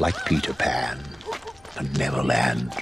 like Peter Pan and Neverland.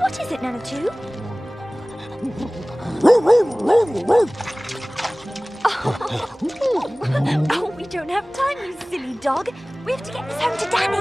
What is it, Nana2? Oh. oh, we don't have time, you silly dog. We have to get this home to Danny.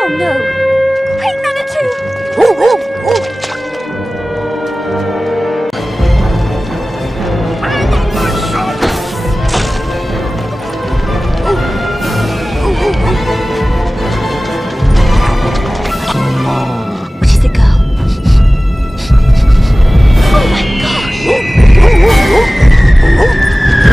Oh no. Quick, Nana2!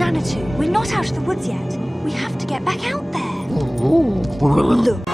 Nana II, we're not out of the woods yet. We have to get back out there. Look.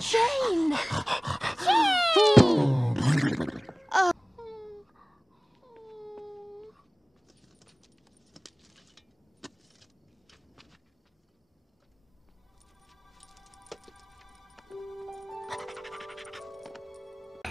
Jane!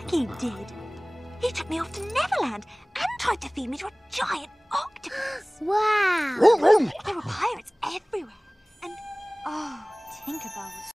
He did. He took me off to Neverland and tried to feed me to a giant octopus. Wow. There were pirates everywhere. And, oh, Tinkerbell was